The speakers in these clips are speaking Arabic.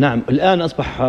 نعم الآن أصبح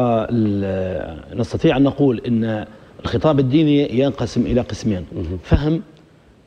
نستطيع أن نقول أن الخطاب الديني ينقسم إلى قسمين فهم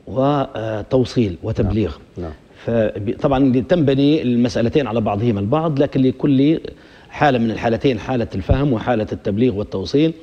وتوصيل وتبليغ نعم. فطبعا تنبني المسألتين على بعضهما البعض لكن لكل حالة من الحالتين حالة الفهم وحالة التبليغ والتوصيل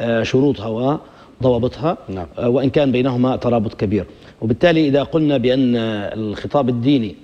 آه، شروطها وضوابطها نعم. آه، وإن كان بينهما ترابط كبير وبالتالي إذا قلنا بأن الخطاب الديني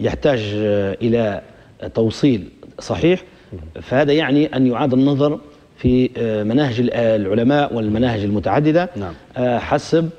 يحتاج إلى توصيل صحيح فهذا يعني أن يعاد النظر في آه، مناهج العلماء والمناهج المتعددة نعم. آه، حسب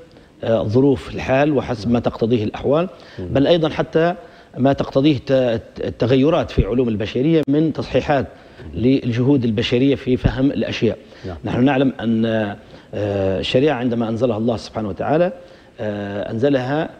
آه، ظروف الحال وحسب ما تقتضيه الأحوال بل أيضا حتى ما تقتضيه التغيرات في علوم البشرية من تصحيحات للجهود البشرية في فهم الأشياء نعم. نحن نعلم أن الشريعة عندما أنزلها الله سبحانه وتعالى أنزلها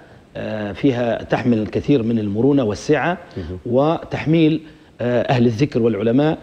فيها تحمل الكثير من المرونة والسعة وتحميل أهل الذكر والعلماء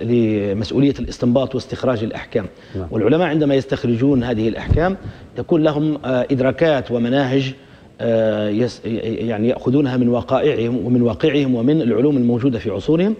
لمسؤولية الاستنباط واستخراج الأحكام. نعم. والعلماء عندما يستخرجون هذه الأحكام تكون لهم إدراكات ومناهج يعني يأخذونها من وقائعهم ومن واقعهم ومن العلوم الموجودة في عصورهم.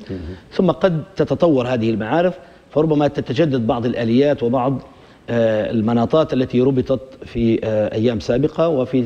ثم قد تتطور هذه المعارف فربما تتجدد بعض الآليات وبعض المناطات التي ربطت في أيام سابقة وفي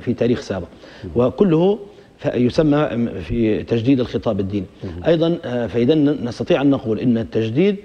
في تاريخ سابق. وكله يسمى في تجديد الخطاب الديني. أيضا آه، فإذا نستطيع أن نقول أن التجديد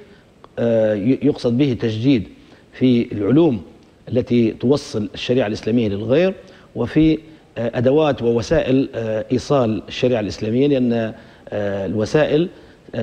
آه، يقصد به تجديد في العلوم التي توصل الشريعة الإسلامية للغير وفي آه، أدوات ووسائل إيصال الشريعة الإسلامية لأن الوسائل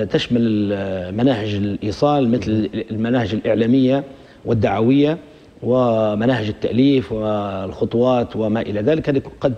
تشمل مناهج الإيصال مثل المناهج الإعلامية والدعوية ومناهج التأليف والخطوات وما إلى ذلك هذه قد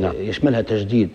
نعم. يشملها تجديد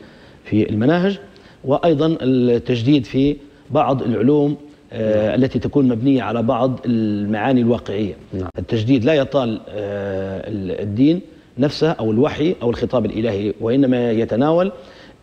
في المناهج وأيضا التجديد في بعض العلوم آه نعم. التي تكون مبنية على بعض المعاني الواقعية نعم. التجديد لا يطال آه الدين نفسه أو الوحي أو الخطاب الإلهي وإنما يتناول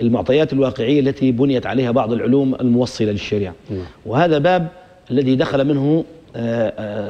المعطيات الواقعية التي بنيت عليها بعض العلوم الموصلة للشريعة نعم. وهذا باب الذي دخل منه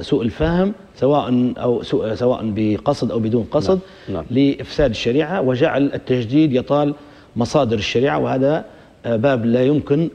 سوء الفهم سواء أو سوء سواء بقصد أو بدون قصد نعم. نعم. لإفساد الشريعة وجعل التجديد يطال مصادر الشريعة وهذا آه، باب لا يمكن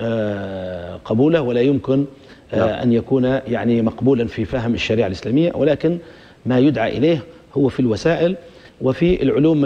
قبوله ولا يمكن نعم. أن يكون يعني مقبولا في فهم الشريعة الإسلامية ولكن ما يدعى إليه هو في الوسائل وفي العلوم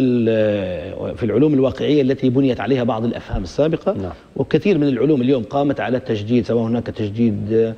في العلوم الواقعية التي بنيت عليها بعض الأفهام السابقة نعم. وكثير من العلوم اليوم قامت على التجديد سواء هناك تجديد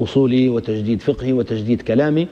أصولي وتجديد فقهي وتجديد كلامي.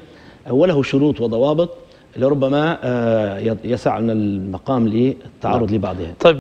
وله شروط وضوابط لربما آه، يسعنا المقام للتعرض نعم. لبعضها. طيب.